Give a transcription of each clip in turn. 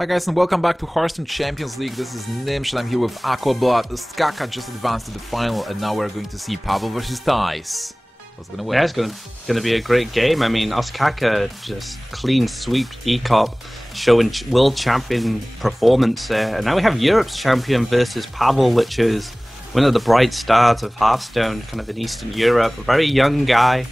Hi guys and welcome back to Hearthstone Champions League. This is Gnimsh and I'm here with Aqua Blood. Skaka just advanced to the final and now we're going to see Pavel versus Thijs. Who's gonna win? Yeah, it's going to be a great game. I mean, Ostkaka just clean sweeped ECOP, showing world champion performance there. And now we have Europe's champion versus Pavel, which is one of the bright stars of Hearthstone, kind of in Eastern Europe. A very young guy,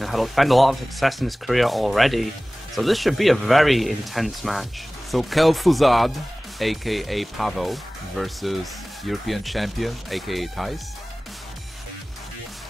and had found a lot of success in his career already. So this should be a very intense match. So Kel'Thuzad, aka Pavel, versus European champion, aka Thijs.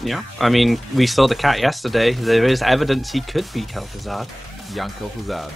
Yeah, I mean, we saw the cat yesterday. There is evidence he could be Kel'Thuzad. Young Kel'Thuzad.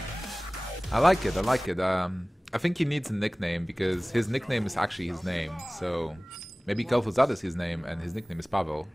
I like it, I like it. Um, I think he needs a nickname because his nickname is actually his name. So maybe Kel'Thuzad is his name and his nickname is Pavel.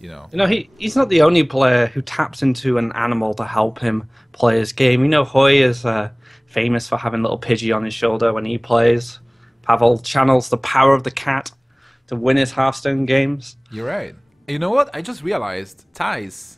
You know. You know, he, he's not the only player who taps into an animal to help him play his game. You know, Hoy is uh, famous for having little Pidgey on his shoulder when he plays. Pavel channels the power of the cat to win his Hearthstone games. You're right. You know what? I just realized Thijs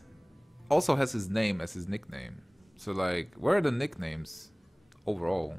also has his name as his nickname. So like, where are the nicknames overall?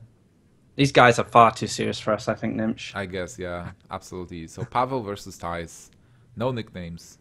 These guys are far too serious for us, I think, Gnimsh. I guess, yeah, absolutely. So Pavel versus Thijs, no nicknames.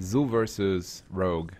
Zoo versus Rogue.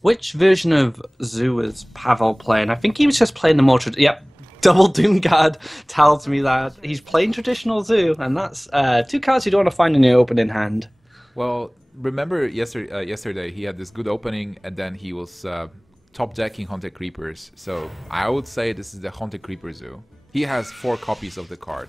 Which version of Zoo is Pavel playing? I think he was just playing the more trad- Yep, Double Doom Guard tells me that he's playing traditional Zoo, and that's uh, two cards you don't want to find in your opening hand. Well, remember yesterday, uh, yesterday he had this good opening, and then he was uh, top decking Haunted Creepers. So I would say this is the Haunted Creeper Zoo. He has four copies of the card.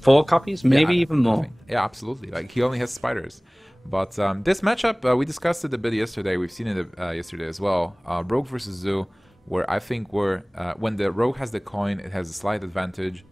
Four copies, maybe Yeah, even more. Yeah, absolutely. Like he only has spiders. But um, this matchup, uh, we discussed it a bit yesterday. We've seen it uh, yesterday as well. Uh, Rogue versus Zoo, where I think where uh, when the Rogue has the coin, it has a slight advantage,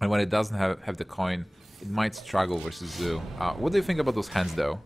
and when it doesn't have have the coin, it might struggle versus Zoo. Uh, what do you think about those hands, though?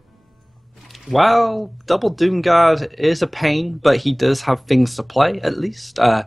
Well, Double Doom Guard is a pain, but he does have things to play, at least. Uh,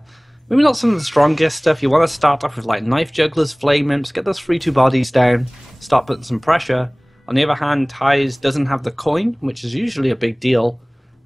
maybe not some of the strongest stuff. You want to start off with like Knife Jugglers, Flame Imps, get those free two bodies down, start putting some pressure. On the other hand, Thijs doesn't have the coin, which is usually a big deal.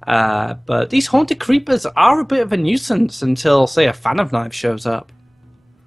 Uh, but these Haunted Creepers are a bit of a nuisance until, say, a Fan of Knife shows up.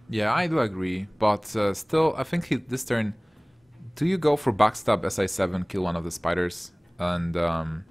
Yeah, I do agree, but uh, still, I think he, this turn, do you go for backstab SI7, kill one of the spiders, and um,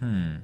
hmm,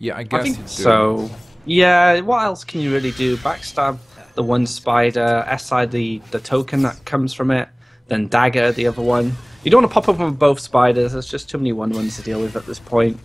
yeah, I guess I think so. Yeah, what else can you really do? Backstab the one spider, SI the, the token that comes from it, then dagger the other one. You don't want to pop up on both spiders. There's just too many one ones to deal with at this point.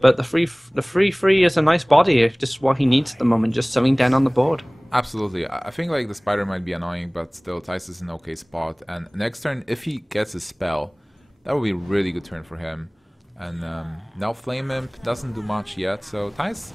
But the free the free free is a nice body. Just what he needs at the moment. Just something down on the board. Absolutely, I I think like the spider might be annoying, but still, Thijs is an okay spot. And next turn, if he gets a spell, that would be a really good turn for him. And um, now Flame Imp doesn't do much yet, so Thijs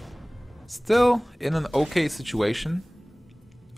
still in an okay situation.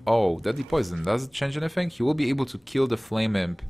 Oh, Deadly Poison. Does it change anything? He will be able to kill the Flame Imp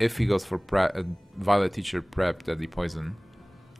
if he goes for pre- uh, Violet Teacher Prep Deadly Poison.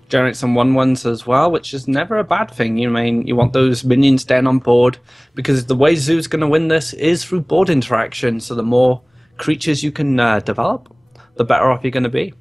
Generate some one ones as well, which is never a bad thing. You mean you want those minions down on board because the way Zoo's going to win this is through board interaction. So the more creatures you can uh, develop, the better off you're going to be.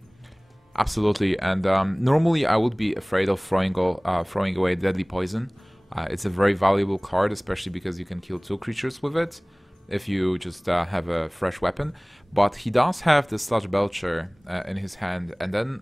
Absolutely, and um, normally I would be afraid of throwing, uh, throwing away Deadly Poison. Uh, it's a very valuable card, especially because you can kill two creatures with it if you just uh, have a fresh weapon. But he does have the Sludge Belcher uh, in his hand, and then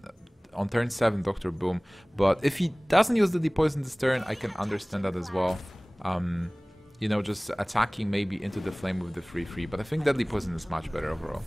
on turn 7, Dr. Boom. But if he doesn't use the Poison this turn, I can understand that as well. Um, you know, just attacking maybe into the flame with the free free. But I think Deadly Poison is much better overall.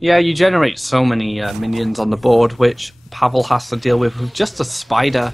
Yeah, you generate so many uh, minions on the board, which Pavel has to deal with with just a spider.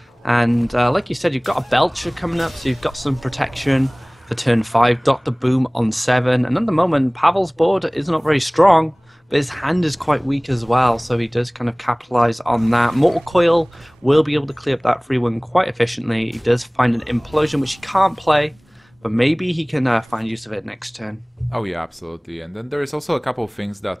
And uh, like you said, you've got a Belcher coming up, so you've got some protection for turn 5. Dr. Boom on 7. And at the moment, Pavel's board is not very strong, but his hand is quite weak as well, so he does kind of capitalize on that. Mortal Coil will be able to clear up that free one quite efficiently. He does find an Implosion, which he can't play, but maybe he can uh, find use of it next turn. Oh yeah, absolutely. And then there is also a couple of things that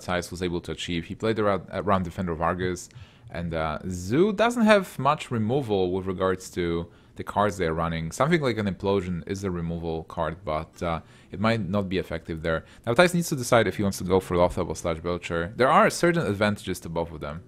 Thijs was able to achieve. He played around, around Defender of Argus, and uh, Zoo doesn't have much removal with regards to the cards they're running. Something like an Implosion is a removal card, but uh, it might not be effective there. Now Thijs needs to decide if he wants to go for Loatheb or Sludge Belcher. There are certain advantages to both of them.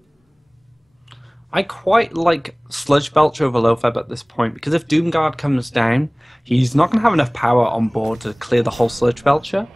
I quite like Sludge Belcher over Loatheb at this point because if Doomguard comes down, he's not going to have enough power on board to clear the whole Sludge Belcher.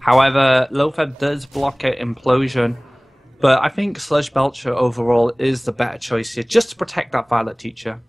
However, Loatheb does block out Implosion, but I think Sludge Belcher overall is the better choice here, just to protect that Violet Teacher.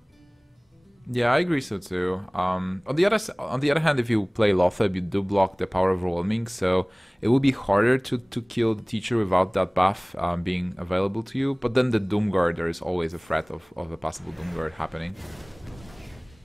Yeah, I agree so too. Um, on the other on the other hand, if you play Loatheb, you do block the power overwhelming, so it will be harder to, to kill the teacher without that buff um, being available to you. But then the Doomguard, there is always a threat of, of a possible Doomguard happening.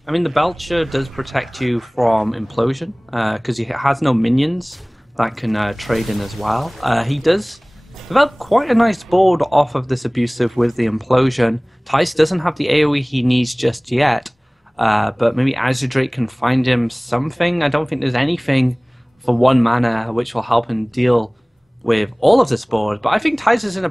I mean, the Belcher does protect you from implosion because uh, he has no minions that can uh, trade in as well. Uh, he does develop quite a nice board off of this abusive with the implosion. Thijs doesn't have the AoE he needs just yet, uh, but maybe Azure Drake can find him something. I don't think there's anything for one mana which will help him deal with all of this board. But I think Thijs is in a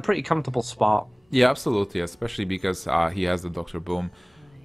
pretty comfortable spot. Yeah, absolutely, especially because uh, he has the Doctor Boom.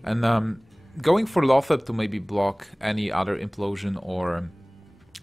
And um, going for Loatheb to maybe block any other implosion or...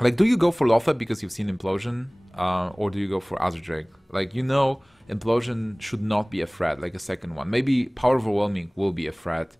Like, do you go for Loatheb because you've seen Implosion? Uh, or do you go for Azure? Like, you know, Implosion should not be a threat, like a second one. Maybe Power Overwhelming will be a threat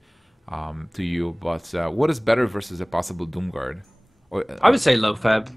um, to you, but uh, what is better versus a possible Doomguard? Or, uh, I would say Loatheb.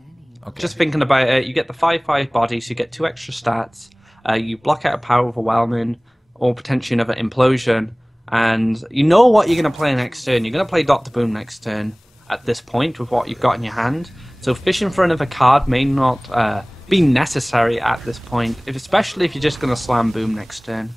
Okay. Just thinking about it, you get the 5 5 body, so you get two extra stats. Uh, you block out a Power Overwhelming or potentially another Implosion, and you know what you're going to play next turn. You're going to play Doctor Boom next turn at this point with what you've got in your hand. So fishing for another card may not uh, be necessary at this point, if, especially if you're just going to slam Boom next turn.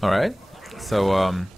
Alright, so um,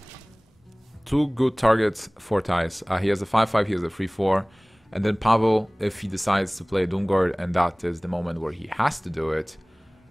two good targets for Thijs. Uh, he has a 5-5, he has a 3-4. And then Pavel, if he decides to play Doomguard, and that is the moment where he has to do it,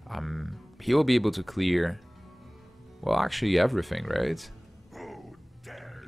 um, he will be able to clear, well, actually everything, right?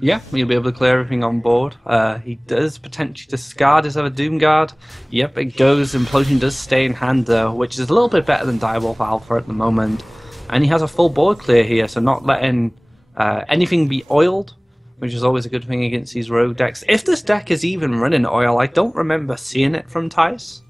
Yeah, he'll be able to clear everything on board. Uh, he does potentially discard his other Doomguard. Yep, it goes. Implosion does stay in hand, though, which is a little bit better than Direwolf Alpha at the moment. And he has a full board clear here, so not letting uh, anything be oiled, which is always a good thing against these rogue decks. If this deck is even running oil, I don't remember seeing it from Thijs.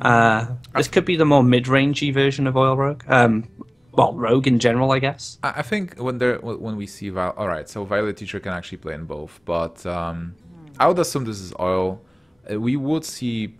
Uh, this could be the more mid-rangey version of oil rogue. Um, well, rogue in general, I guess. I think when there when we see all right, so Violet Teacher can actually play in both, but um, I would assume this is oil. Uh, we would see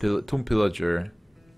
Pil Tomb Pillager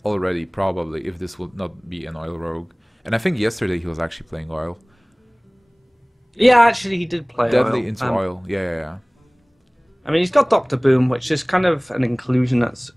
already, probably, if this would not be an oil rogue. And I think yesterday he was actually playing oil. Yeah, actually, he did play Deadly oil. into um, oil. Yeah, yeah, yeah. I mean, he's got Doctor Boom, which is kind of an inclusion that's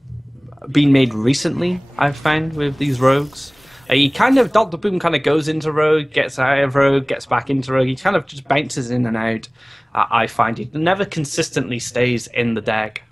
been made recently. I've found with these rogues. Uh, he kind of Doctor Boom kind of goes into Rogue, gets out of Rogue, gets back into Rogue. He kind of just bounces in and out. Uh, I find he never consistently stays in the deck.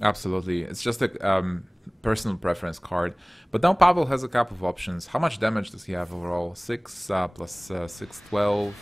Absolutely, it's just a um, personal preference card. But now Pavel has a couple of options. How much damage does he have overall? 6 uh, plus, uh, 6, 12,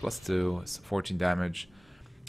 plus 2, 14 damage.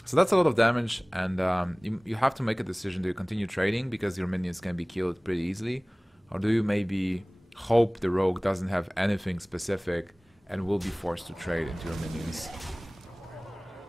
So that's a lot of damage, and um, you, you have to make a decision. Do you continue trading because your minions can be killed pretty easily? Or do you maybe hope the rogue doesn't have anything specific and will be forced to trade into your minions?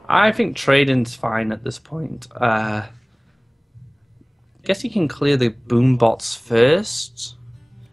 I think trading's fine at this point. Uh, guess you can clear the boom bots first.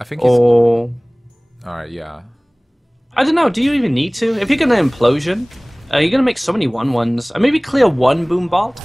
I think. Or. All right. Yeah. I don't know. Do you even need to? If you're gonna implosion, uh, you're gonna make so many one ones. And maybe clear one boom bot,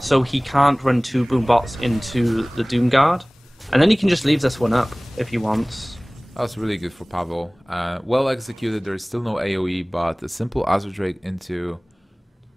so he can't run two boom bots into the doom guard, and then he can just leave this one up if he wants. That's really good for Pavel. Uh, well executed. There's still no AOE, but a simple Azure Drake into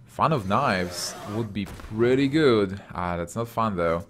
Fan of Knives would be pretty good. Ah, that's not fun though.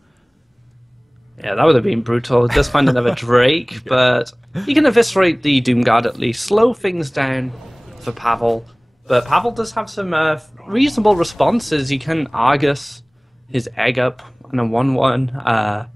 Yeah, that would have been brutal. Just find another Drake, but you can eviscerate the Doomguard at least. Slow things down for Pavel. But Pavel does have some uh, reasonable responses. He can Argus his egg up and a 1 1. Uh,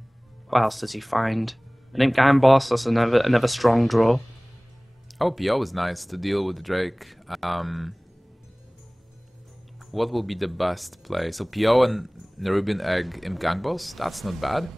what else does he find? An Imp Gang Boss, that's another, another strong draw. Oh, PO is nice to deal with Drake. Um, what will be the best play? So PO and Nerubian Egg Imp Gang Boss? That's not bad.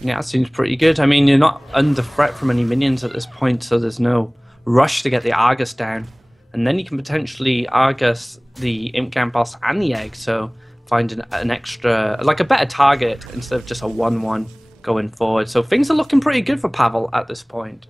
Yeah, that seems pretty good. I mean, you're not under threat from any minions at this point, so there's no rush to get the Argus down. And then you can potentially Argus the Imp Gang Boss and the Egg, so find an, an extra, like a better target instead of just a 1 1 going forward. So things are looking pretty good for Pavel at this point.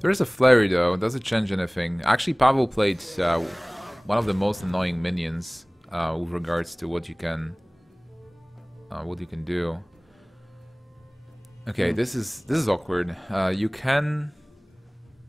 There is a flurry though. Does it change anything? Actually, Pavel played uh, one of the most annoying minions uh, with regards to what you can uh, what you can do. Okay, this is this is awkward. Uh, you can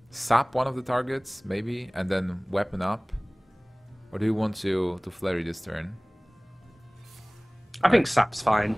sap one of the targets maybe, and then weapon up, or do you want to to flurry this turn? I think sap's fine.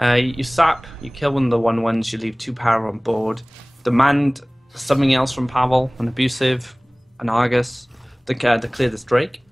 Uh, you sap, you kill one of the one ones, you leave two power on board. Demand something else from Pavel, an abusive, an Argus, to, uh, to clear this Drake.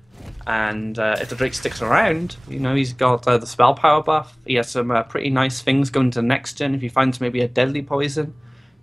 And uh, if the Drake sticks around, you know, he's got uh, the spell power buff. He has some uh, pretty nice things going to next gen. If he finds maybe a deadly poison,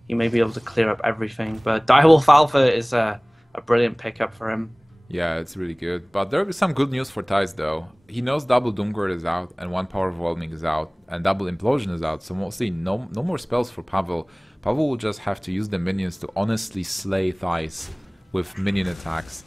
he may be able to clear up everything. But Direwolf Alpha is a, a brilliant pickup for him. Yeah, it's really good. But there is some good news for Thijs though. He knows double Doomguard is out and one power overwhelming is out and double implosion is out, so mostly no no more spells for Pavel. Pavel will just have to use the minions to honestly slay Thijs with minion attacks.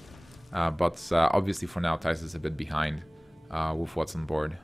Uh, but uh, obviously for now Thijs is a bit behind uh, with what's on board.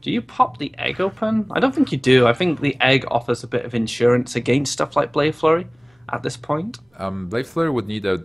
Do you pop the egg open? I don't think you do. I think the egg offers a bit of insurance against stuff like Blade Flurry at this point. Um, Blade Flurry would need a,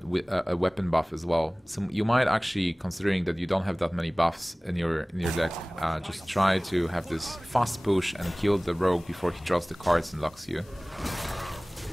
a, weapon buff as well. So you might actually, considering that you don't have that many buffs in your in your deck, uh, just try to have this fast push and kill the rogue before he draws the cards and locks you.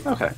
Okay.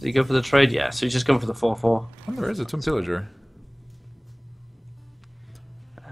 Do you go for the trade? Yeah, so you're just going for the 4-4. Oh, there is a Tomb Pillager.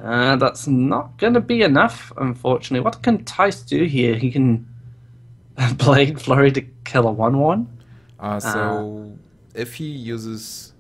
Uh, that's not going to be enough, unfortunately. What can Thijs do here? He can Blade Flurry to kill a 1-1? Uh, so uh, if he uses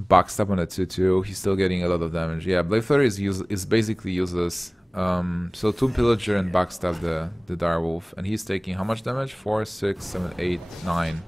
backstab on a 2-2, he's still getting a lot of damage. Yeah, Blade Flurry is, use is basically useless. Um, so Tomb Pillager and backstab the, the Direwolf, and he's taking how much damage? 4, 6, 7, 8, 9.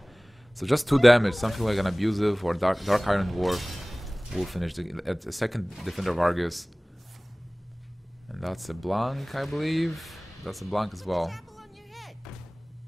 So just 2 damage, something like an Abusive or Dark, Dark Iron Dwarf will finish the, at a second Defender of Argus. And that's a blank, I believe. That's a blank as well.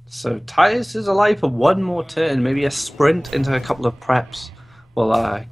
So Thijs is alive for one more turn, maybe a sprint into a couple of preps. Well, uh,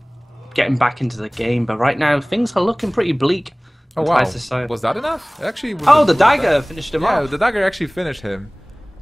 getting back into the game. But right now, things are looking pretty bleak. Oh wow! Was that enough? Actually, oh, the, the dagger finished him yeah, off. the dagger actually finished him.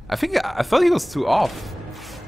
I think I thought he was too off,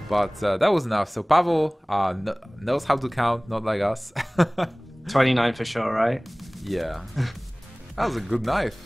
but uh, that was enough. So Pavel uh, knows how to count, not like us. 29 for sure, right? Yeah, that was a good knife.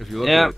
If you look yeah. at it.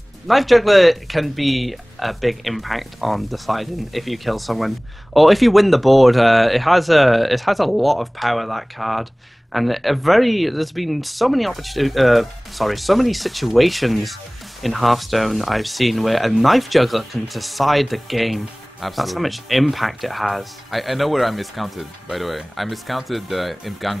Knife Juggler can be a big impact on deciding if you kill someone or if you win the board. Uh, it has a it has a lot of power that card, and a very there's been so many opportunities. Uh, sorry, so many situations in Hearthstone I've seen where a Knife Juggler can decide the game. Absolutely. That's how much impact it has. I, I know where I miscounted, by the way. I miscounted the Imp Gang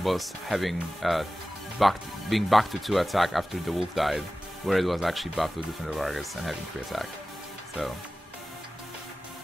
boss having uh, back, being back to two attack after the wolf died where it was actually back to Defender of Argus and having three attack. So,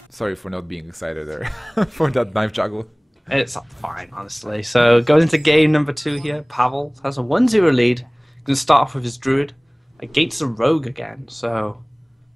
sorry for not being excited there for that knife juggle. It's fine, honestly. So, going into game number two here, Pavel has a 1 0 lead. Going to start off with his Druid against the Rogue again. So,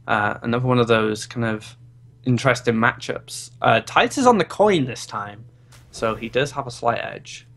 uh, another one of those kind of interesting matchups. Uh, Thijs is on the coin this time, so he does have a slight edge.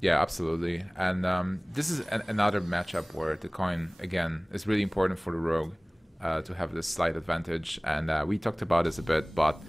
Yeah, absolutely. And um, this is an, another matchup where the coin, again, is really important for the rogue uh, to have this slight advantage. And uh, we talked about this a bit, but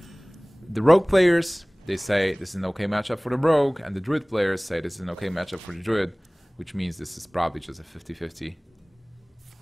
the rogue players, they say this is an okay matchup for the rogue, and the druid players say this is an okay matchup for the druid, which means this is probably just a 50-50.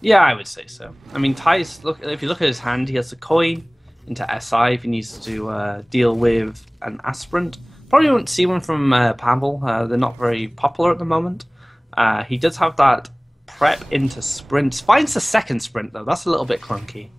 Yeah, I would say so. I mean, Thijs, look, if you look at his hand, he has a coin into SI if he needs to uh, deal with an aspirant. Probably won't see one from uh, Pavel. Uh, they're not very popular at the moment. Uh, he does have that prep into sprints. Finds the second sprint though. That's a little bit clunky.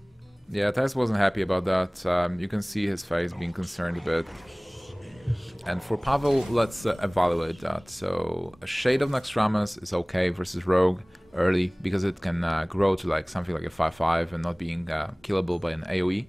Yeah, Thijs wasn't happy about that. Um, you can see his face being concerned a bit. And for Pavel, let's uh, evaluate that. So a Shade of Naxxramas is okay versus Rogue early because it can uh, grow to like something like a 5-5 and not being uh, killable by an AoE.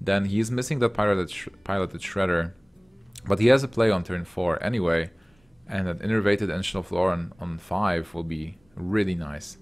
Then he's missing that piloted, sh piloted Shredder but he has a play on turn 4 anyway, and an innervated Ancient of Lore on, on 5 will be really nice.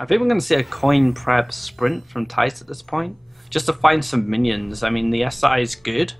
I think we're going to see a coin prep sprint from Thijs at this point, just to find some minions. I mean, the SI is good,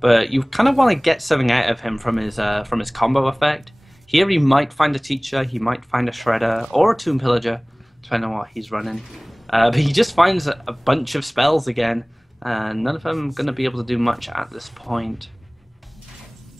but you kind of want to get something out of him from his uh, from his combo effect. Here he might find a teacher, he might find a shredder or a tomb pillager, depending on what he's running. Uh, but he just finds a, a bunch of spells again, and none of them going to be able to do much at this point.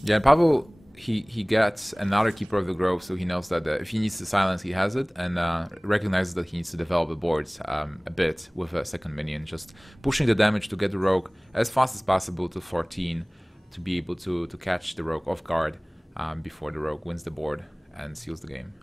Yeah, Pavel he he gets another keeper of the grove, so he knows that uh, if he needs to silence, he has it, and uh, recognizes that he needs to develop the boards um, a bit with a second minion, just pushing the damage to get the rogue as fast as possible to 14, to be able to to catch the rogue off guard um, before the rogue wins the board and seals the game.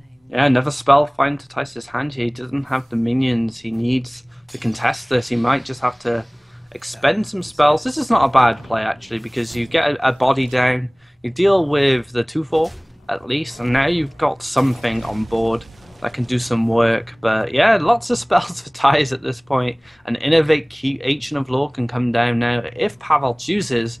Yeah, another spell find to Thijs's hand here. He doesn't have the minions he needs to contest this. He might just have to expend some spells. This is not a bad play actually because you get a, a body down, you deal with the 2-4 at least, and now you've got something on board that can do some work. But yeah, lots of spells for Thijs at this point. An Innervate Keep Ancient of Lore can come down now if Pavel chooses,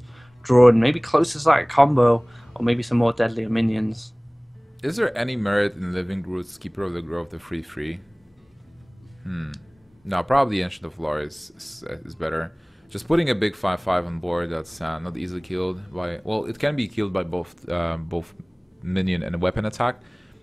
drawing maybe closest like a combo, or maybe some more deadlier minions. Is there any merit in Living Roots Keeper of the Grove, the free free? Hmm. No, probably Ancient of Lore is, is, is better. Just putting a big 5-5 on board that's uh, not easily killed by... Well, it can be killed by both uh, both minion and weapon attack,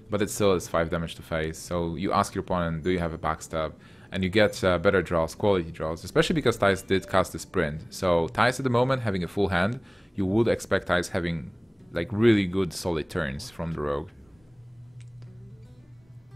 but it still is 5 damage to face. So you ask your opponent, do you have a backstab? And you get uh, better draws, quality draws, especially because Thijs did cast the sprint. So Thijs at the moment, having a full hand, you would expect Thijs having like really good solid turns from the rogue.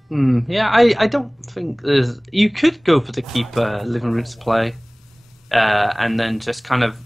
Hmm, yeah, I, I don't think there's. You could go for the keeper living roots play, uh, and then just kind of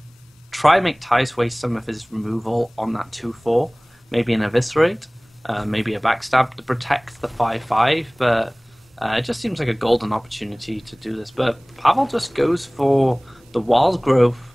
try make Thijs waste some of his removal on that two four, maybe an eviscerate, uh, maybe a backstab to protect the five five, but uh, it just seems like a golden opportunity to do this. But Pavel just goes for the wild growth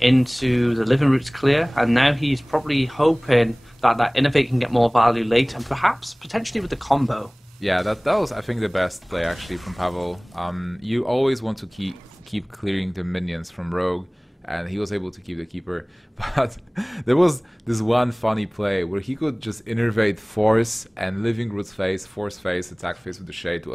into the living roots clear, and now he's probably hoping that that innervate can get more value later, and perhaps potentially with the combo. Yeah, that that was I think the best play actually from Pavel. Um, you always want to keep keep clearing the minions from Rogue, and he was able to keep the keeper. But there was this one funny play where he could just innervate Force and Living Root's face, Force face, attack face with the Shade to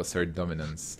assert dominance.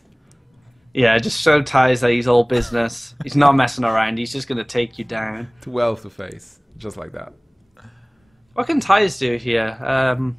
Yeah, just show Thijs that he's all business. He's not messing around. He's just going to take you down. 12 to face, just like that. What can Thijs do here? Um,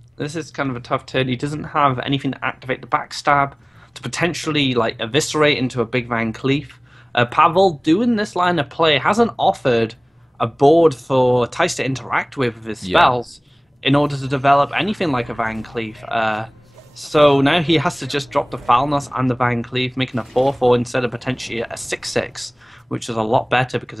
this is kind of a tough turn. He doesn't have anything to activate the backstab to potentially like eviscerate into a big Van Cleef. Uh, Pavel, doing this line of play, hasn't offered a board for Thijs to interact with with his spells yeah. in order to develop anything like a Van Cleef. Uh, so now he has to just drop the Thalnos and the Van Cleef, making a 4-4 instead of potentially a 6-6, which is a lot better because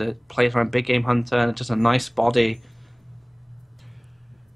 it plays around Big Game Hunter and it's just a nice body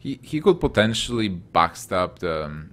he he could potentially backstab the um,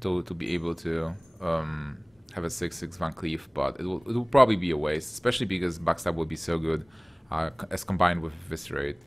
to to be able to um, have a six six Van Cleef, but it will it will probably be a waste, especially because backstab will be so good uh, as combined with Eviscerate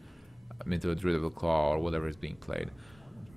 into a Druid of the Claw or whatever is being played.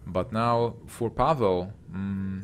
But now for Pavel, mm,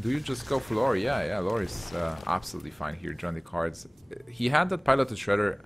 do you just go for Lori? Yeah, yeah, Lori's uh, absolutely fine here. Drawing the cards. He had that Piloted Shredder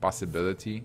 possibility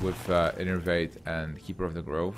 with uh, Innervate and Keeper of the Grove.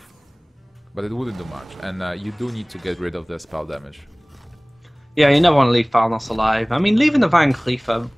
But it wouldn't do much, and uh, you do need to get rid of the spell damage. Yeah, you never want to leave Thalnos alive. I mean, leaving the Van Cleef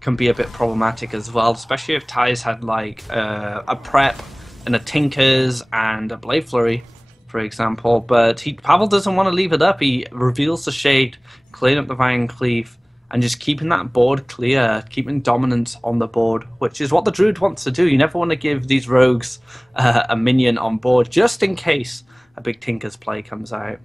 can be a bit problematic as well, especially if Thijs had like uh, a prep and a Tinkers and a Blade Flurry, for example. But he, Pavel doesn't want to leave it up. He reveals the Shade, clean up the Van Cleef, and just keeping that board clear, keeping dominance on the board, which is what the druid wants to do. You never want to give these rogues uh, a minion on board, just in case a big Tinker's play comes out.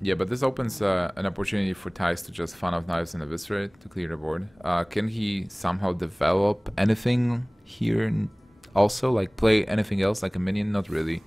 Yeah, but this opens uh, an opportunity for Thijs to just Fan of Knives and Eviscerate to clear the board. Uh, can he somehow develop anything here also? Like play anything else like a minion? Not really.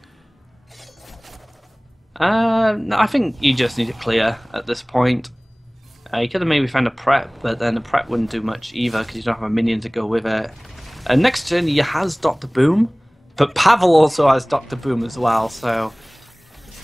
Uh, no, I think you just need to clear at this point. Uh, you could have maybe found a prep, but then the prep wouldn't do much either because you don't have a minion to go with it. And next turn, he has Dr. Boom, but Pavel also has Dr. Boom as well, so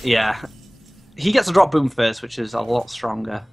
yeah. He gets a Dr. Boom first, which is a lot stronger.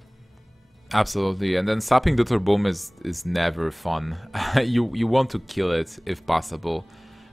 Absolutely, and then sapping Dr. Boom is is never fun. you you want to kill it if possible,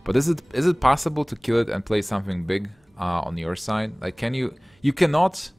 but is it is it possible to kill it and play something big uh, on your side? Like, can you you cannot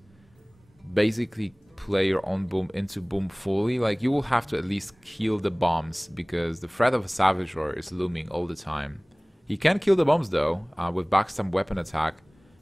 basically play your own boom into boom fully, like you will have to at least kill the bombs because the threat of a Savage Roar is looming all the time. He can kill the bombs though uh, with backstab weapon attack,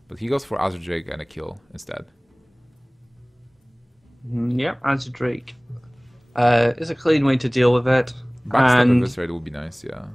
but he goes for Azure Drake and a kill instead. Mm, yep, Azure Drake uh, is a clean way to deal with it. Backstab And- Eviscerate would be nice, yeah.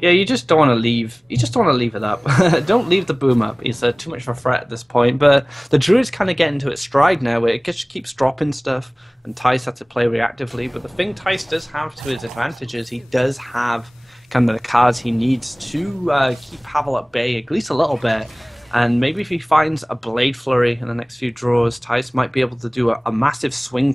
Yeah, you just don't want to leave. You just don't want to leave it up. don't leave the boom up. It's uh, too much of a threat at this point. But the druid's kind of getting into its stride now, where it just keeps dropping stuff, and Thijs had to play reactively. But the thing Thijs does have to his advantage is he does have kind of the cards he needs to uh, keep Pavel at bay at least a little bit. And maybe if he finds a Blade Flurry in the next few draws, Thijs might be able to do a, a massive swing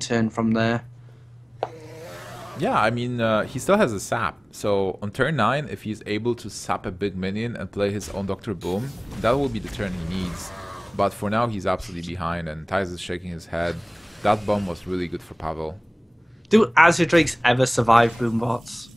turn from there. Yeah, I mean, uh, he still has a sap. So on turn 9, if he's able to sap a big minion and play his own Dr. Boom, that will be the turn he needs. But for now, he's absolutely behind, and Thijs is shaking his head. That bomb was really good for Pavel. Do Azure Drakes ever survive boom bots?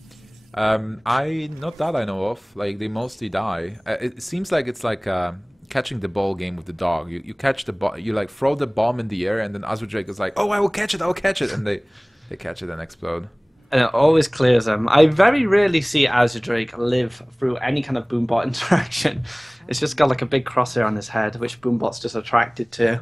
Um, I not that I know of. Like they mostly die. Uh, it seems like it's like uh, catching the ball game with the dog. You you catch the ball, you like throw the bomb in the air, and then Azure Drake is like, "Oh, I will catch it, I will catch it," and they they catch it and explode. and it always clears them. I very rarely see Azure Drake live through any kind of boombot interaction. It's just got like a big crosshair on his head, which boombot's just attracted to.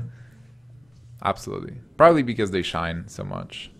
Absolutely, probably because they shine so much.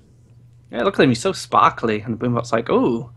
Yeah, look at him, he's so sparkly, and the boombot's like, ooh,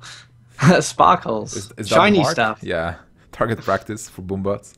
sparkles, Is, is shiny stuff. Yeah, target practice for boombots.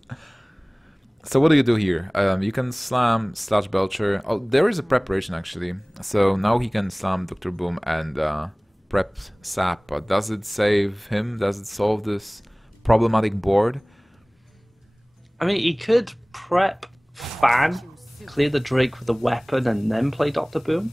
So what do you do here? Um, you can slam Sludge Belcher. Oh, there is a preparation actually. So now he can slam Dr. Boom and uh, prep Sap. But does it save him? Does it solve this problematic board? I mean, he could prep Fan, clear the Drake with a weapon, and then play Doctor Boom.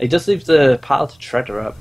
He just leaves the Piloted Shredder up.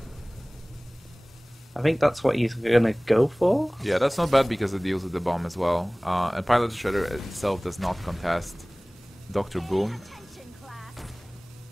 I think that's what he's gonna go for. Yeah, that's not bad because it deals with the bomb as well. Uh, and Pilot Shredder itself does not contest Dr. Boom.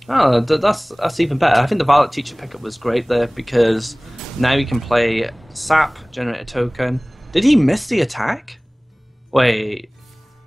Oh, that's that's even better. I think the Violet Teacher pickup was great there because now he can play Sap, generate a token. Did he miss the attack? Wait,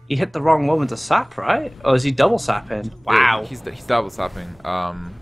he hit the wrong one with the Sap, right? Or is he double sapping? Wow. Yeah, he's, he's double slapping. Um,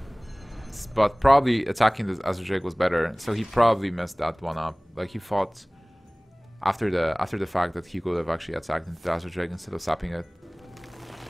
s- but probably attacking the Azure Drake was better, so he probably messed that one up. Like he fought after the after the fact that he could have actually attacked into the Azure Drake instead of sapping it.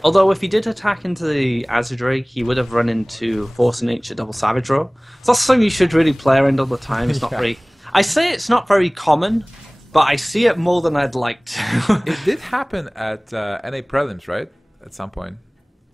Although if he did attack into the Azure Drake, he would have run into Force of Nature double Savage Roar. So that's something you should really play around all the time. It's not Yeah. very. I say it's not very common, but I see it more than I'd like to. It did happen at uh, NA prelims, right? At some point,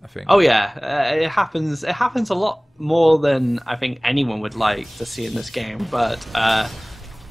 I think. Oh yeah, uh, it happens. It happens a lot more than I think anyone would like to see in this game. But uh,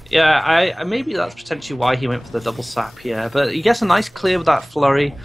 yeah, I, I maybe that's potentially why he went for the double sap here. But he gets a nice clear with that flurry.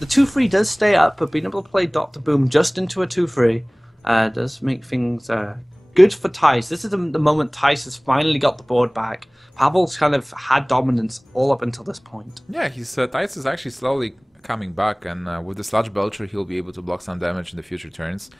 The two free does stay up, but being able to play Doctor Boom just into a two free uh, does make things uh, good for Thijs. This is the, the moment Thijs has finally got the board back. Pavel's kind of had dominance all up until this point. Yeah, he's uh, Thijs is actually slowly coming back, and uh, with the Sludge Belcher, he'll be able to block some damage in the future turns.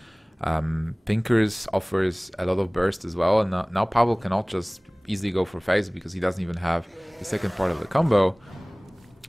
Um, Tinkers offers a lot of burst as well, and now, now Pavel cannot just easily go for phase because he doesn't even have the second part of the combo.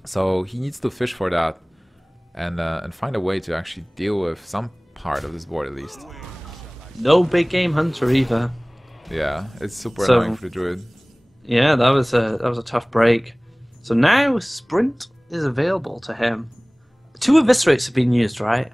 So he needs to fish for that and uh, and find a way to actually deal with some part of this board at least. No big game hunter either. Yeah, it's super So- annoying for the druid. Yeah, that was a that was a tough break. So now sprint is available to him. Two eviscerates have been used, right?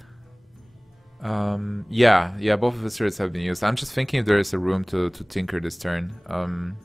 Um, yeah, yeah, both of the spirits have been used. I'm just thinking if there is a room to, to tinker this turn. Um,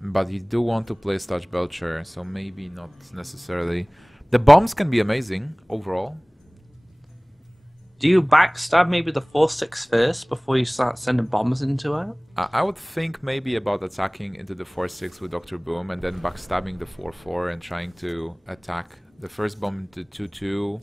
but you do want to play Sludge Belcher, so maybe not necessarily. The bombs can be amazing overall. Do you backstab maybe the four six first before you start sending bombs into it? I, I would think maybe about attacking into the 4-6 with Dr. Boom and then backstabbing the 4-4 and trying to attack the first bomb into 2-2.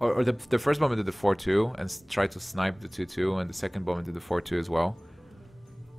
Or, or the, the first bomb into the 4-2 and try to snipe the 2-2 and the second bomb into the 4-2 as well.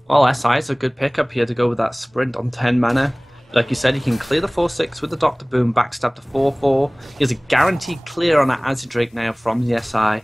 Well, SI is a good pickup here to go with that sprint on 10 mana. Like you said, he can clear the 4 6 with the Doctor Boom, backstab the 4 4. He has a guaranteed clear on that Azure Drake now from the SI.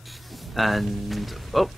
And. Oh.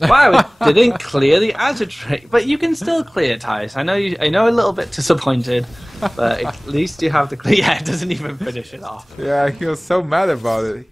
Wow, it didn't clear the Azure. But you can still clear Thijs. I know you, I know a little bit disappointed, but at least you have the clear. Yeah, it doesn't even finish it off. Yeah, he was so mad about it.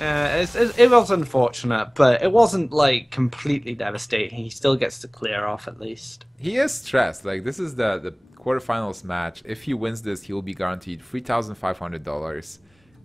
Uh, it's, it, it was unfortunate, but it wasn't like completely devastating. He still gets to clear off at least. He is stressed. Like this is the the quarterfinals match. If he wins this, he will be guaranteed three thousand five hundred dollars,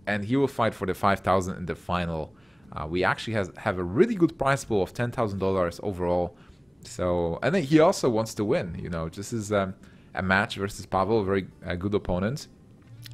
and he will fight for the five thousand in the final. Uh, we actually has have a really good prize pool of ten thousand dollars overall. So, and then he also wants to win. You know, this is um, a match versus Pavel, a very uh, good opponent.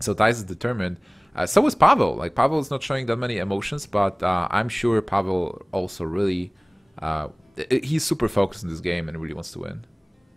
So Thijs is determined. Uh, so is Pavel. Like Pavel is not showing that many emotions, but uh, I'm sure Pavel also really uh, he's super focused in this game and really wants to win.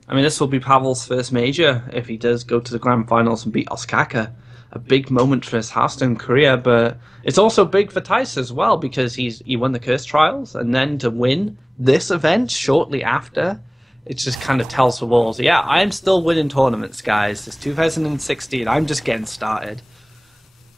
I mean, this will be Pavel's first major if he does go to the grand finals and beat Ostkaka. A big moment for his Hearthstone career, but it's also big for Thijs as well because he's he won the Curse Trials and then to win this event shortly after, it just kind of tells the walls, yeah, I'm still winning tournaments, guys. It's 2016. I'm just getting started.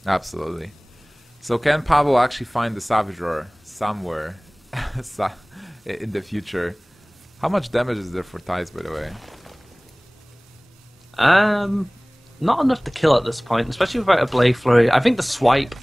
Absolutely. So can Pavel actually find the Savage Roar somewhere in the future? How much damage is there for Thijs, by the way? Um, not enough to kill at this point, especially without a Blade Flurry. I think the swipe,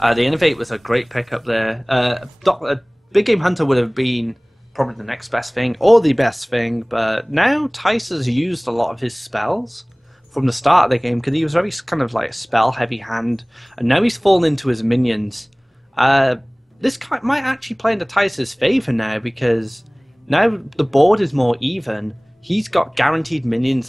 uh, the Innervate was a great pickup there. Uh, a Big Game Hunter would have been probably the next best thing or the best thing, but now Thijs has used a lot of his spells from the start of the game because he was very kind of like a spell heavy hand, and now he's fallen into his minions. Uh, this might actually play into Thijs's favor now because now the board is more even. He's got guaranteed minions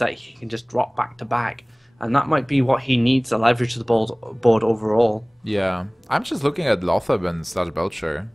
that he can just drop back to back, and that might be what he needs to leverage the board, board overall. Yeah, I'm just looking at Loatheb and Sludge Belcher,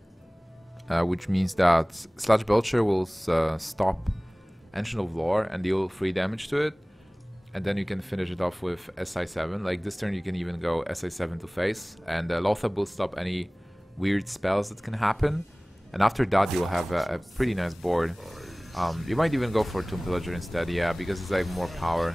uh, which means that Sludge Belcher will uh, stop Ancient of Lore and deal free damage to it, and then you can finish it off with SI7. Like this turn, you can even go SI7 to face, and uh, Loatheb will stop any weird spells that can happen. And after that, you'll have a, a pretty nice board. Um, you might even go for Tomb Pillager instead, yeah, because it's like more power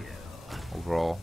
overall.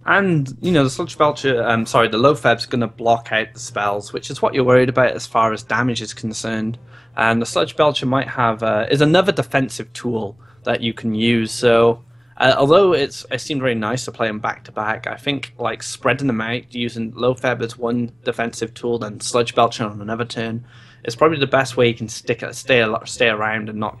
And, you know, the Sludge Belcher, um, sorry, the Loatheb's going to block out the spells, which is what you're worried about as far as damage is concerned. And the Sludge Belcher might have, uh, is another defensive tool that you can use. So, uh, although it's it seemed very nice to play them back to back, I think like spreading them out using Loatheb as one defensive tool, then Sludge Belcher on another turn, is probably the best way you can stick stay stay around and not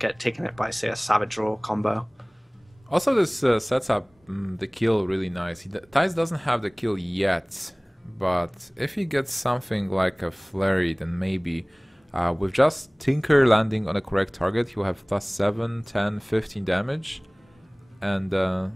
get taken out by say a Savage Roar combo. Also, this uh, sets up mm, the kill really nice. He, Thijs doesn't have the kill yet, but if he gets something like a Flurry, then maybe. Uh, with just Tinker landing on a correct target, he'll have plus 7, 10, 15 damage. And uh,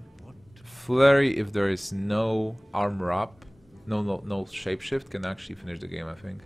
Flurry, if there is no armor up, no, no, no shapeshift, can actually finish the game, I think.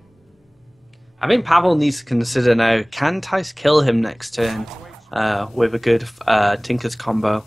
I think Pavel needs to consider now, can Thijs kill him next turn uh, with a good uh, Tinker's combo?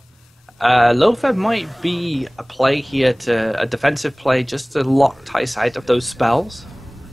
Uh, Loatheb might be a play here to a defensive play just to lock Thijs out of those spells.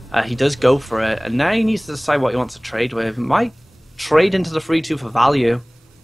Uh, he does go for it, and now he needs to decide what he wants to trade with. Might trade into the 3-2 for value.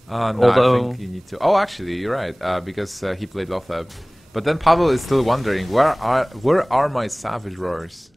Uh, no, Although... I think you need to. Oh, actually, you're right, uh, because uh, he played Loatheb. But then Pavel is still wondering, where are where are my Savage Roars?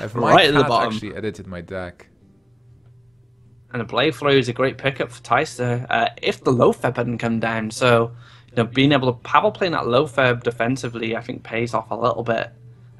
Have my right at the bottom. actually edited my deck? And a Blade Flurry is a great pickup for Thijs there. Uh, if the Loatheb hadn't come down, so you know, being able to Pavel playing that Loatheb defensively, I think pays off a little bit,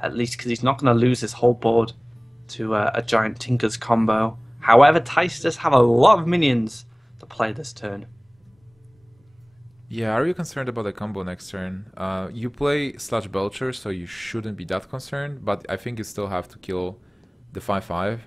at least because he's not going to lose his whole board to uh, a giant Tinker's combo. However, Thijs does have a lot of minions to play this turn. Yeah, are you concerned about the combo next turn? Uh, you play Sludge Belcher, so you shouldn't be that concerned, but I think you still have to kill the 5-5.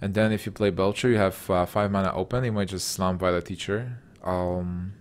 And then if you play Belcher, you have uh, 5 mana open, you might just slam Violet Teacher. Um,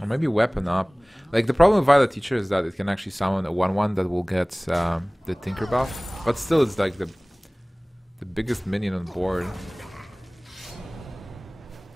or maybe weapon up. Like the problem with Violet Teacher is that it can actually summon a 1-1 that will get um, the Tinker buff. But still it's like the the biggest minion on board.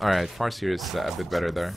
Alright, Farseer is uh, a bit better there.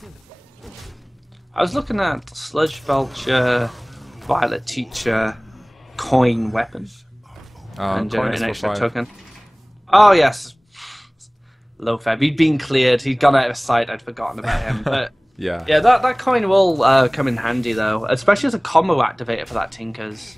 I was looking at Sludge Vulture, Violet Teacher, Coin Weapon. Uh, and generate an extra token. Oh yes. Loatheb. He'd been cleared, he'd gone out of sight, I'd forgotten about him. But yeah. Yeah, that, that coin will uh, come in handy though, especially as a combo activator for that Tinkers.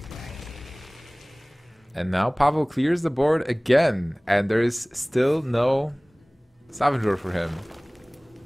And now Pavel clears the board again, and there is still no Savage for him.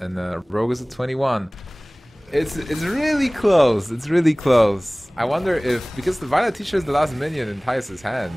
And uh, Rogue is at 21. It's it's really close. It's really close. I wonder if because the Violet Teacher is the last minion in Thijs' hand.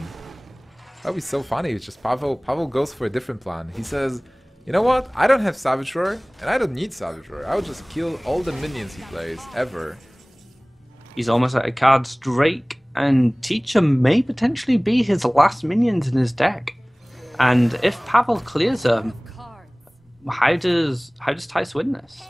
That'd be so funny. It's just Pavel Pavel goes for a different plan. He says, you know what? I don't have Savage Roar, and I don't need Savage Roar. I will just kill all the minions he plays, ever. He's almost out of cards. Drake and Teacher may potentially be his last minions in his deck. And if Pavel clears them, how does how does Thijs win this?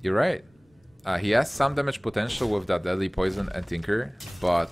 You're right. Uh, he has some damage potential with that deadly poison and tinker, but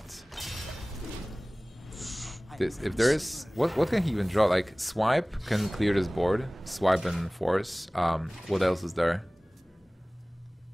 this, if there is what what can he even draw? Like swipe can clear this board. Swipe and force. Um, what else is there?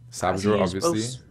Savage Roar, Has he used both obviously.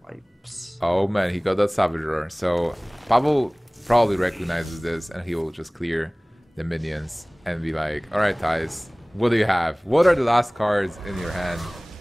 Oh man, he got that Savage Roar. So Pavel probably recognizes this and he will just clear the minions and be like, Alright Thijs, what do you have? What are the last cards in your hand?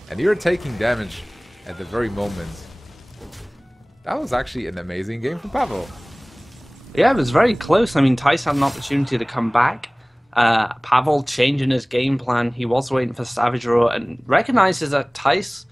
And you're taking damage at the very moment. That was actually an amazing game from Pavel. Yeah, it was very close. I mean, Thijs had an opportunity to come back. Uh, Pavel changing his game plan. He was waiting for Savage Roar and recognizes that Thijs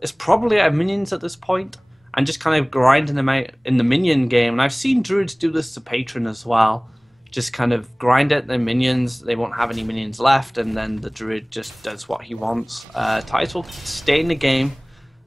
is probably at minions at this point and just kind of grinding them out in the minion game. And I've seen Druids do this to Patron as well. Just kind of grind out their minions. They won't have any minions left, and then the Druid just does what he wants. Uh, Thijs will stay in the game.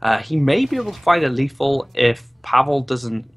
Uh, he may be able to find a lethal if Pavel doesn't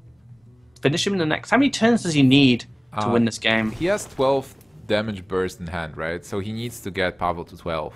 finish him in the next. How many turns does he need to Uh, win this game? He has 12 damage burst in hand, right? So he needs to get Pavel to 12.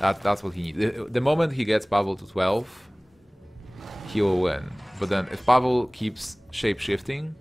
That, that's what he needs. The, the moment he gets Pavel to 12, he will win. But then if Pavel keeps shape shifting,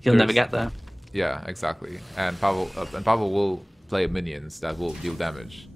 He'll never get there. yeah, exactly. And Pavel uh, and Pavel will play minions that will deal damage.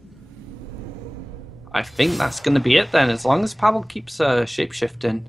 I think that's going to be it then. As long as Pavel keeps uh, shapeshifting,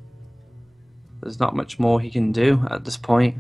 there's not much more he can do at this point.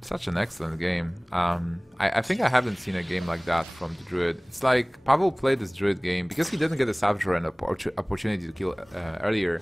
Such an excellent game. Um, I, I think I haven't seen a game like that from the Druid. It's like Pavel played this Druid game because he didn't get a Savage Roar and opportunity to kill uh, earlier.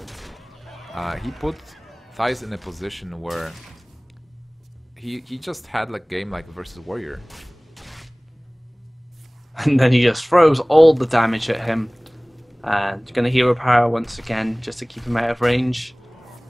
Uh, he put Thijs in a position where he he just had like game like versus Warrior. And then he just throws all the damage at him. And you're going to hero power once again just to keep him out of range.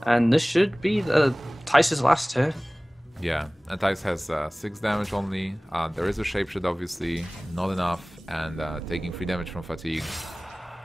And this should be the Thijs's last turn. Yeah, and Thijs has uh, six damage only. Uh, there is a shapeshift, obviously, not enough, and uh, taking three damage from fatigue.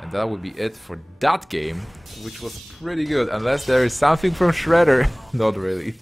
And that would be it for that game, which was pretty good, unless there is something from Shredder. not really.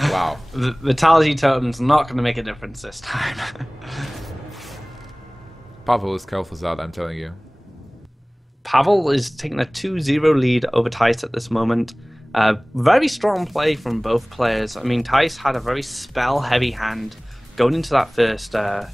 Wow. The Vitality Totem's not going to make a difference this time. Pavel is Kel'Thuzad, out, I'm telling you. Pavel is taking a 2-0 lead over Thijs at this moment. Uh, very strong play from both players. I mean, Thijs had a very spell-heavy hand going into that first uh,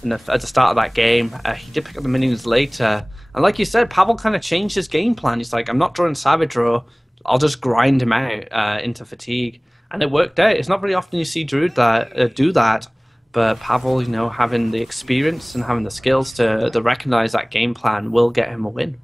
the, at the start of that game. Uh, he did pick up the minions later, and like you said, Pavel kind of changed his game plan. He's like, "I'm not drawing Savage Roar. I'll just grind him out uh, into fatigue," and it worked out. It's not very often you see Druid that uh, do that. But Pavel, you know, having the experience and having the skills to, to recognize that game plan will get him a win.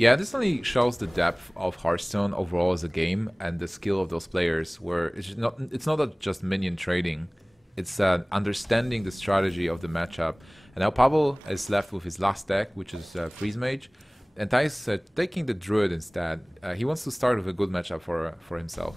Yeah, this only shows the depth of Hearthstone overall as a game and the skill of those players. Where it's not it's not just minion trading, it's uh, understanding the strategy of the matchup. And now Pavel is left with his last deck, which is uh, Freeze Mage, and Thijs uh, taking the Druid instead. Uh, he wants to start with a good matchup for for himself.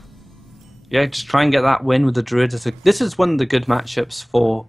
Yeah, just try and get that win with the Druid. This is one of the good matchups for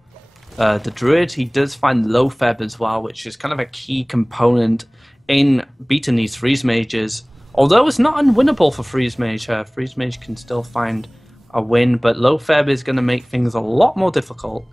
uh, the Druid. He does find Loatheb as well, which is kind of a key component in beating these Freeze Mages. Although it's not unwinnable for Freeze Mage, uh, Freeze Mage can still find a win, but Loatheb is going to make things a lot more difficult.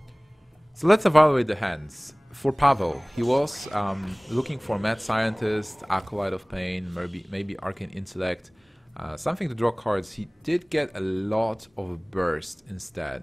So let's evaluate the hands. For Pavel, he was um, looking for Mad Scientist, Acolyte of Pain, maybe, maybe Arcane Intellect, uh, something to draw cards. He did get a lot of burst instead.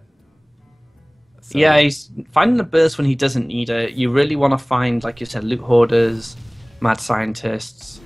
So- Yeah, he's finding the burst when he doesn't need it. You really want to find, like you said, loot hoarders, mad scientists,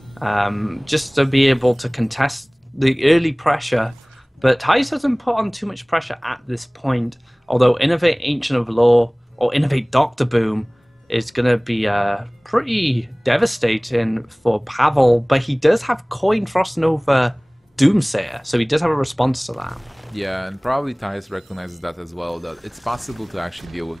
um, just to be able to contest the early pressure. But Thijs hasn't put on too much pressure at this point. Although Innervate Ancient of Lore or Innervate Doctor Boom is going to be uh, pretty devastating for Pavel. But he does have Coin Frost Nova Doomsayer, so he does have a response to that. Yeah, and probably Thijs recognizes that as well, that it's possible to actually deal with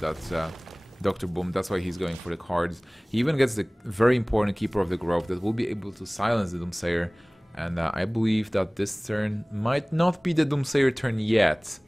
that uh, Dr. Boom. That's why he's going for the cards. He even gets the very important Keeper of the Grove that will be able to silence the Doomsayer. And uh, I believe that this turn might not be the Doomsayer turn yet.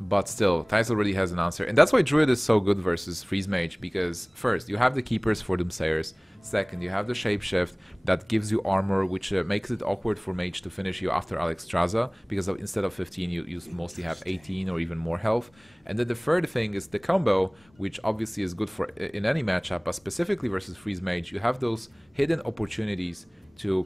But still, Thijs already has an answer. And that's why Druid is so good versus Freeze Mage, because first, you have the Keepers for Doomsayers. Second, you have the shapeshift that gives you armor, which uh, makes it awkward for mage to finish you after Alexstrasza because of, instead of 15, you, you mostly have 18 or even more health. And then the third thing is the combo, which obviously is good for in any matchup, but specifically versus freeze mage, you have those hidden opportunities to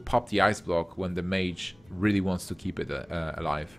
pop the ice block when the mage really wants to keep it uh, alive.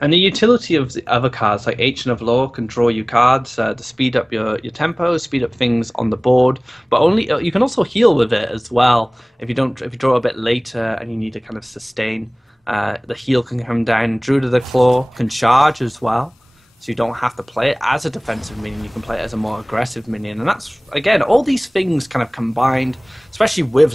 And the utility of the other cards, like Ancient of Lore, can draw you cards uh, to speed up your, your tempo, speed up things on the board. But only uh, you can also heal with it as well. If you don't, if you draw a bit later and you need to kind of sustain, uh, the heal can come down. Druid of the Claw can charge as well, so you don't have to play it as a defensive minion. You can play it as a more aggressive minion, and that's again all these things kind of combined, especially with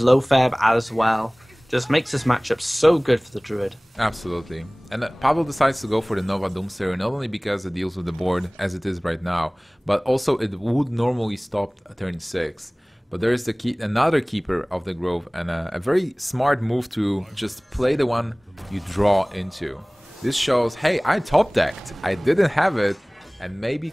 Loatheb as well just makes this matchup so good for the Druid. Absolutely. And uh, Pavel decides to go for the Nova Doomsayer not only because it deals with the board as it is right now, but also it would normally stop turn 6. But there is the key, another keeper of the Grove and a, a very smart move to just play the one you draw into. This shows, hey, I top decked, I didn't have it, and maybe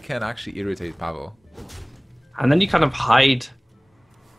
can actually irritate Pavel. And then you kind of hide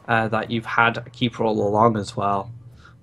uh, that you've had a keeper all along as well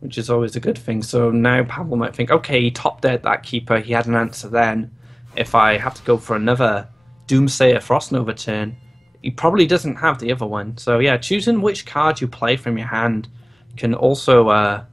which is always a good thing. So now Pavel might think, okay, he top dead that keeper, he had an answer then. If I have to go for another Doomsayer Frost Nova turn, he probably doesn't have the other one. So yeah, choosing which card you play from your hand can also uh,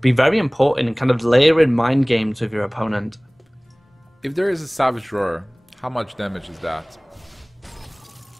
be very important and kind of layer in mind games with your opponent. If there is a Savage Roar, how much damage is that?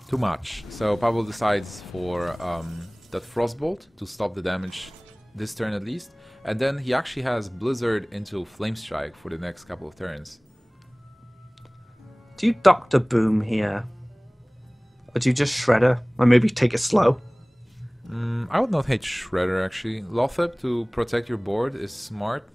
Too much. So Pavel decides for um, that Frostbolt to stop the damage this turn at least. And then he actually has Blizzard into Flame Strike for the next couple of turns. Do you Doctor Boom here? Or do you just Shredder? Or maybe take it slow? Mm, I would not hate Shredder actually. Loatheb to protect your board is smart.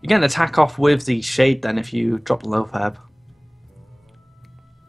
You can attack off with the Shade then if you drop Loatheb.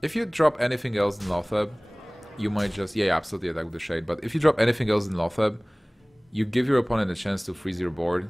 If you drop anything else in Loatheb, you might just... Yeah, absolutely attack with the Shade. But if you drop anything else in Loatheb, you give your opponent a chance to freeze your board,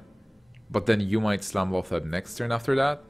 but then you might slam Loatheb next turn after that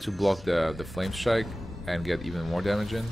to block the, the Flame Strike and get even more damage in.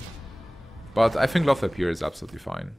But I think Loatheb here is absolutely fine.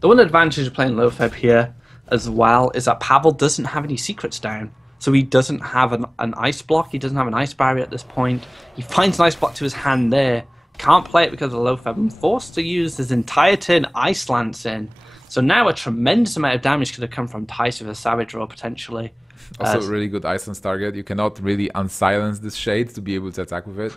The one advantage of playing Loatheb here as well is that Pavel doesn't have any secrets down. So he doesn't have an, an ice block, he doesn't have an ice barrier at this point. He finds an ice block to his hand there, can't play it because of Loatheb, and forced to use his entire turn Ice Lance in. So now a tremendous amount of damage could have come from Thijs with a Savage Roar potentially. Also, uh, really good Ice Lance target. You cannot really unsilence this Shade to be able to attack with it.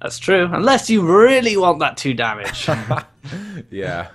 That's true, unless you really want that 2 damage. yeah.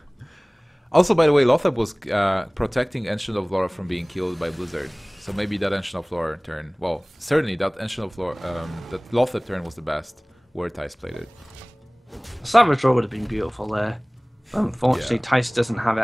Also, by the way, Loatheb was uh, protecting Ancient of Lore from being killed by Blizzard. So maybe that Ancient of Lore turn, well, certainly that Ancient of Lore, um, that Loatheb turn was the best where Thijs played it. Savage Roar would have been beautiful there. Unfortunately, yeah. Thijs doesn't have it.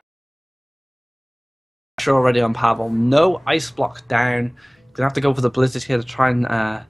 Already on Pavel, no ice block down. Gonna have to go for the blizzard here to try and uh,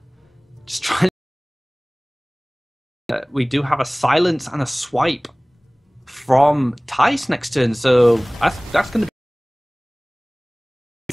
just try. And... Uh, we do have a silence and a swipe from Thijs next turn, so that's that's gonna be.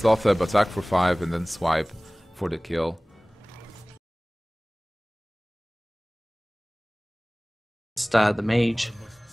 Loatheb attack for five and then swipe for the kill. Uh, the mage.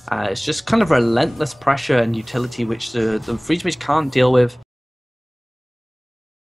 Uh, it's just kind of relentless pressure and utility which the, the Freeze Mage can't deal with.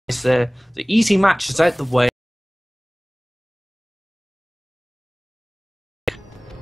It's the, the easy match is out the way.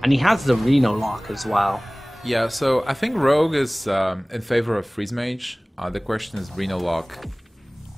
And he has the Reno lock as well. Yeah, so I think Rogue is um, in favor of Freeze Mage. Uh, the question is Reno lock.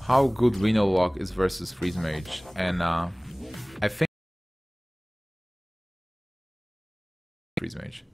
How good Reno lock is versus Freeze Mage. And uh, I think Freeze Mage.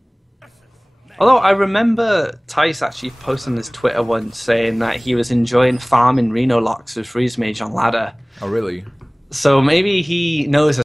Although I remember Thijs actually posting his Twitter once saying that he was enjoying farming Reno locks with Freeze Mage on ladder. Oh, really? So maybe he knows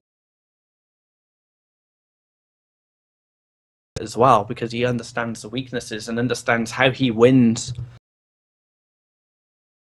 as well because he understands the weaknesses and understands how he wins.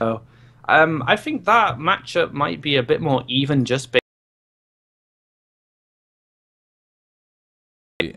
So, um, I think that matchup might be a bit more even just based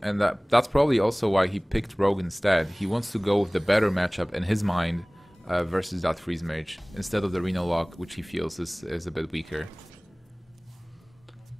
and that that's probably also why he picked Rogue instead. He wants to go with the better matchup in his mind uh, versus that Freeze Mage instead of the Reno Lock, which he feels is, is a bit weaker.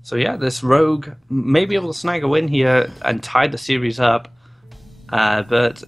So yeah, this Rogue may be able to snag a win here and tie the series up, uh, but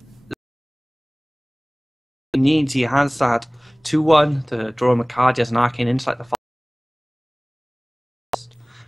needs. He has that 2 1 to draw him a card. He has an Arcane Intellect. The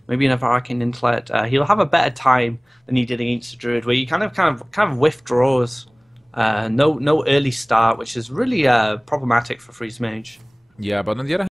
first. in a Arcane Intellect. Uh, he'll have a better time than he did against the Druid, where he kind of kind of kind of withdraws. Uh, no no early start, which is really uh, problematic for Freeze Mage. Yeah, but on the other hand,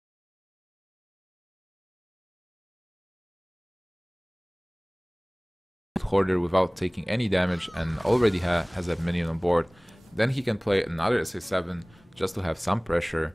Hoarder without taking any damage and already ha has that minion on board. Then he can play another SI:7 just to have some pressure.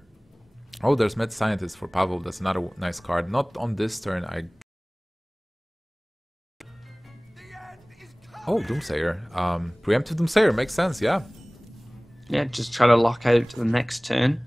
Oh, there's Mad Scientist for Pavel. That's another nice card. Not on this turn. I. Oh, Doomsayer. Um, preemptive Doomsayer makes sense. Yeah. Yeah, just try to lock out the next turn.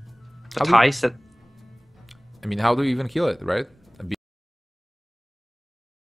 The do- that I mean, how do you even kill it, right? Be-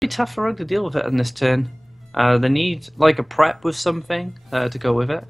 be tough for Rogue to deal with it in this turn. Uh, they need like a prep with something uh, to go with it.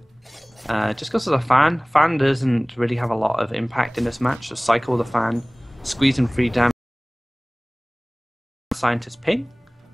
Uh, just because of the fan, fan doesn't really have a lot of impact in this match. Just cycle the fan, squeeze and free damage. Scientist ping,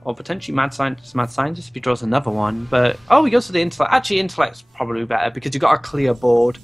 or potentially mad scientist, mad scientist if he draws another one. But oh, he goes to the intellect. Actually, intellect's probably better because you've got a clear board.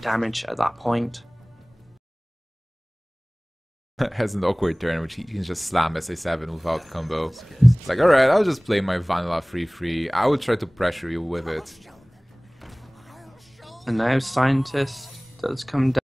Damage at that point. has an awkward turn, which he can just slam SI:7 without combo. It's like, alright, I'll just play my vanilla free free. I will try to pressure you with it. And now scientist does come down.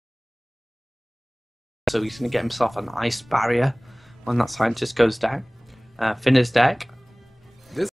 So he's going to get himself an ice barrier when that scientist goes down. Uh, deck. This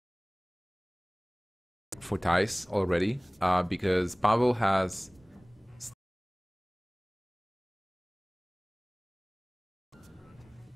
for Thijs already uh, because Pavel has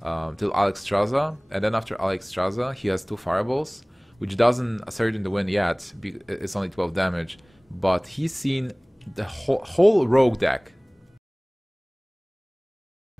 um, till Alexstrasza, and then after Alexstrasza, he has two fireballs, which doesn't assert in the win yet. It's only 12 damage, but he's seen the whole, whole rogue deck.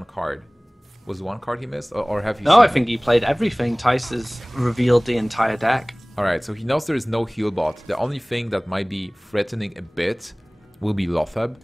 Card was one card he missed, or, or have you? No, I think he played everything. Thijs has revealed the entire deck. Alright, so he knows there is no heal bot. The only thing that might be threatening a bit will be Loatheb.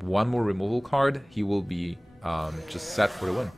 One more removal card, he will be um, just set for the win.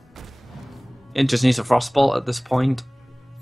It just needs a frostbolt at this point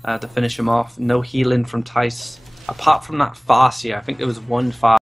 uh, to finish him off. No healing from Thijs. Apart from that Farseer, I think there was one far.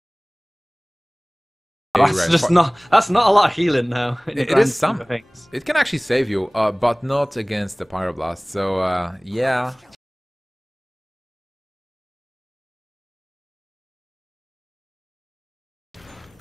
That's right. just not. That's not a lot of healing now. It- it is some. things. It can actually save you, uh, but not against the Pyroblast. So, uh, yeah.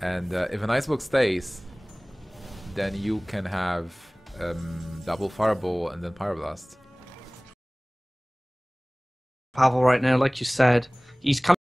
And uh, if an Icebox stays, then you can have um, double Fireball and then Pyroblast. Pavel right now, like you said, he's coming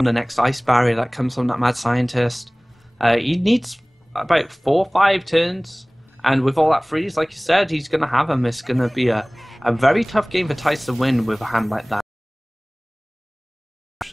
on the next ice barrier that comes from that mad scientist. Uh, he needs about four or five turns, and with all that freeze, like you said, he's going to have him. It's going to be a, a very tough game for Thijs to win with a hand like that.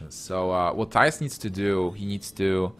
So uh, what Thijs needs to do, he needs to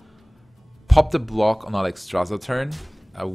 pop the block on Alexstrasza turn, uh,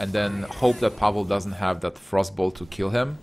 and then hope that Pavel doesn't have that Frostbolt to kill him,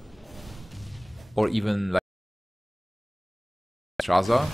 or even like Straza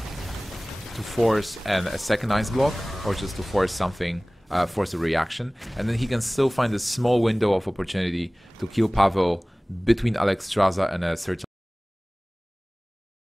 to force an, a second ice block, or just to force something, uh, force a reaction, and then he can still find a small window of opportunity to kill Pavel between Alexstrasza and a certain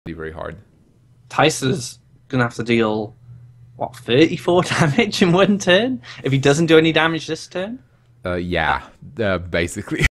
Be very hard. Thijs is going to have to deal, what, 34 damage in one turn? If he doesn't do any damage this turn? Uh, yeah, uh, basically.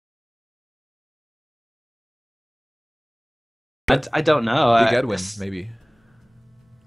I, I don't know. Big Uh, Edwin, maybe.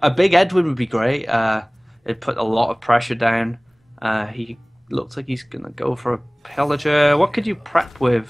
A big Edwin would be great. Uh, it put a lot of pressure down. Uh, he looks like he's gonna go for a pillager. What could you prep with?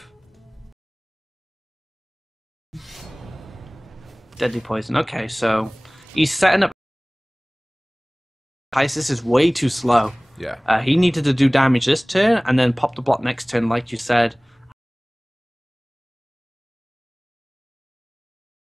Deadly poison. Okay, so he's setting up. Isis is way too slow. Yeah. Uh, he needed to do damage this turn and then pop the block next turn, like you said.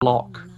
Block.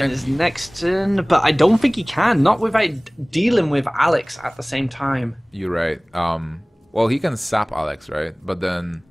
And his next turn, but I don't think he can. Not without dealing with Alex at the same time. You're right. Um, well, he can sap Alex, right? But then,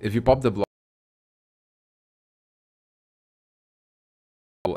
if you pop the block,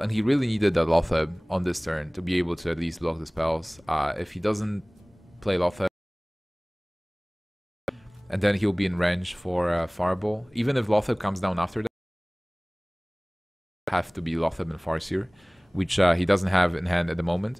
and he really needed that Loatheb on this turn to be able to at least block the spells. Uh, if he doesn't play Loatheb, and then he'll be in range for uh, Fireball. Even if Lothab comes down after that, have to be Loatheb and Farseer, which uh, he doesn't have in hand at the moment.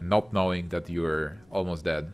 Not knowing that you're almost dead.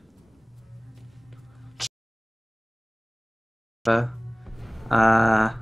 Uh, I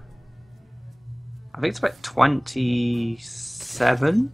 think it's about 27,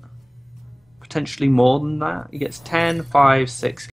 potentially more than that. He gets 10, 5, 6.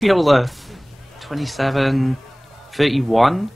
Be able to 27, 31.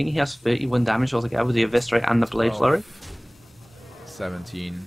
Think he has 31 damage altogether with the Eviscerate and the Blade 12. Flurry. 17.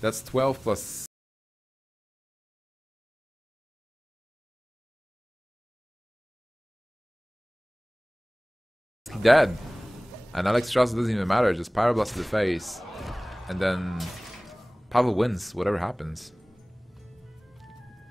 That's 12 plus. Dead. And Alexstrasza doesn't even matter, just Pyroblast to the face. And then Pavel wins, whatever happens.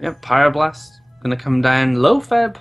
Yep, Pyroblast gonna come down. Loatheb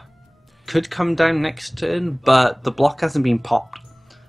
could come down next turn, but the block hasn't been popped.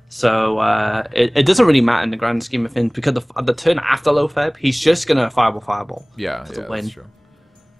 So uh, it, it doesn't really matter in the grand scheme of things because the, the turn after Loatheb, he's just gonna Fireball Fireball. Yeah, yeah, win. that's true.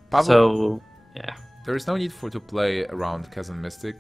Pavel, So yeah, there is no need for to play around Kezan Mystic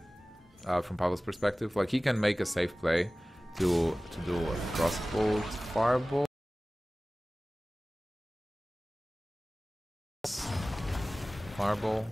uh, from Pavel's perspective. Like he can make a safe play to to do a crossbolt fireball. Fireball.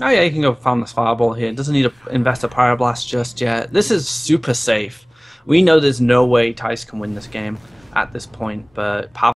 Oh yeah, you can go farm this Fireball here. It Doesn't need to invest a Pyroblast just yet. This is super safe. We know there's no way Thijs can win this game at this point, but Pavel.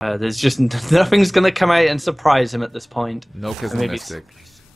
Uh, there's just nothing's gonna come out and surprise him at this point. No Mystic.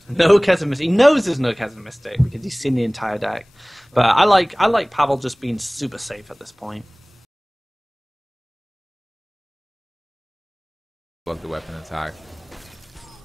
No Chasm He knows there's no Kezan Mystic because he's seen the entire deck. But I like I like Pavel just being super safe at this point. Love the weapon attack.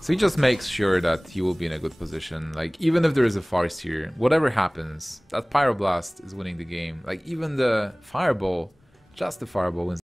So he just makes sure that he will be in a good position. Like, even if there is a farce here, whatever happens, that Pyroblast is winning the game. Like, even the Fireball, just the Fireball wins.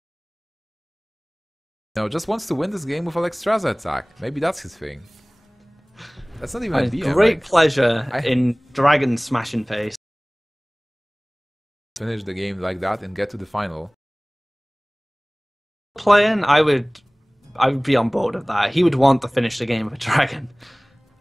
No, just wants to win this game with Alexstrasza attack. Maybe that's his thing. That's not even a idea. great like, pleasure I- in Dragon smashing face. finish the game like that and get to the final. Playing, I would I would be on board with that. He would want to finish the game with a Dragon.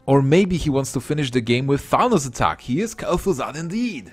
Or maybe he wants to finish the game with Thalnos attack. He is Kel'Thuzad indeed.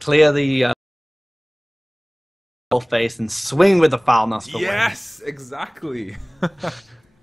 Clear the uh, face and swing with the Thalnos for win. Yes, exactly.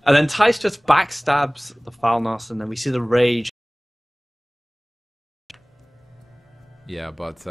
And then Tice just backstabs the Thalnos, and then we see the rage. Yeah, but uh,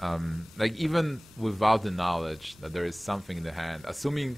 um, like even without the knowledge that there is something in the hand, assuming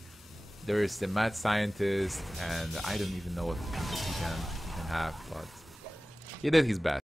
there is the mad scientist, and I don't even know what he can he can have, but he did his best.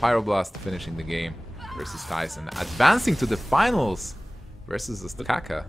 Pyroblast finishing the game versus Tyson, advancing to the finals versus Ostkaka.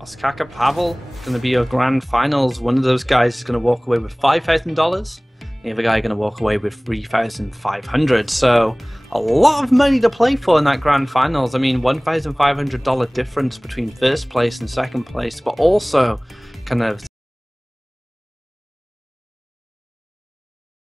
Osaka Pavel going to be your grand finals. One of those guys is going to walk away with five thousand dollars. The other guy going to walk away with three thousand five hundred. So a lot of money to play for in that grand finals. I mean, one thousand five hundred dollar difference between first place and second place, but also kind of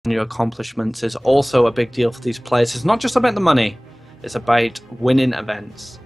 your accomplishments is also a big deal for these players. It's not just about the money; it's about winning events.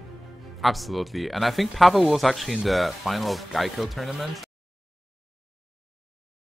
Absolutely, and I think Pavel was actually in the final of Geico tournament.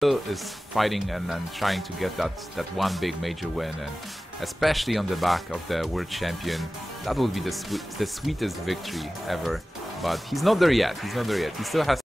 Is fighting and, and trying to get that that one big major win, and especially on the back of the world champion, that would be the the sweetest victory ever. But he's not there yet. He's not there yet. He still has.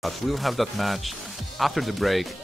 But we'll have that match after the break,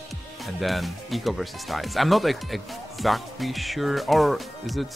and then Eco versus Ties. I'm not ex- exactly sure, or is it?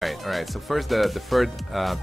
Alright, alright, so first the, the third uh,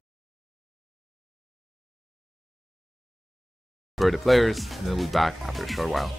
for the players, and then we'll be back after a short while.